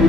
Hi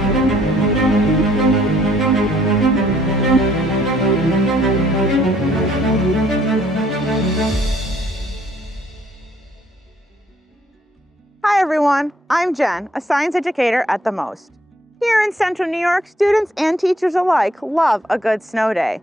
everyone, I'm Jen, a science educator at The Most. Here in Central New York, students and teachers alike love a good snow day.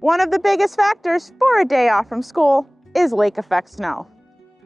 One of the biggest factors for a day off from school is lake effect snow.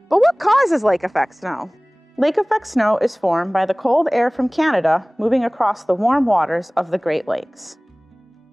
But what causes lake effect snow? Lake effect snow is formed by the cold air from Canada moving across the warm waters of the Great Lakes.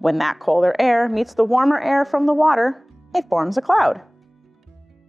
When that colder air meets the warmer air from the water, it forms a cloud.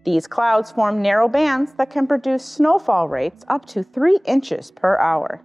These clouds form narrow bands that can produce snowfall rates up to 3 inches per hour.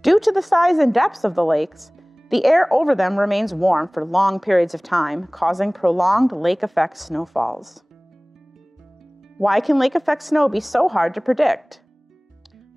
Due to the size and depths of the lakes, the air over them remains warm for long periods of time, causing prolonged lake effect snowfalls. Why can lake effect snow be so hard to predict?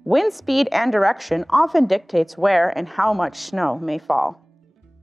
Wind speed and direction often dictates where and how much snow may fall.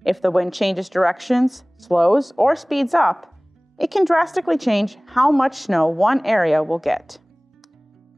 If the wind changes directions, slows, or speeds up, it can drastically change how much snow one area will get.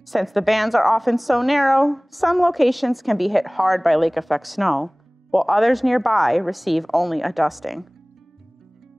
Since the bands are often so narrow, some locations can be hit hard by lake effect snow, while others nearby receive only a dusting.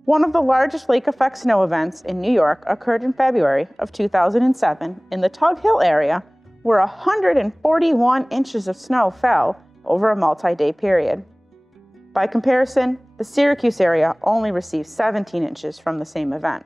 One of the largest lake effect snow events in New York occurred in February of 2007 in the Tug Hill area, where 141 inches of snow fell over a multi day period. By comparison, the Syracuse area only received 17 inches from the same event.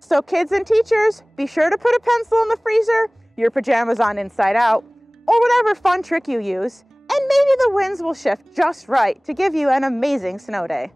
So kids and teachers, be sure to put a pencil in the freezer, your pajamas on inside out, or whatever fun trick you use, and maybe the winds will shift just right to give you an amazing snow day.